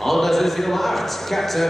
all that is in de 8, Captain.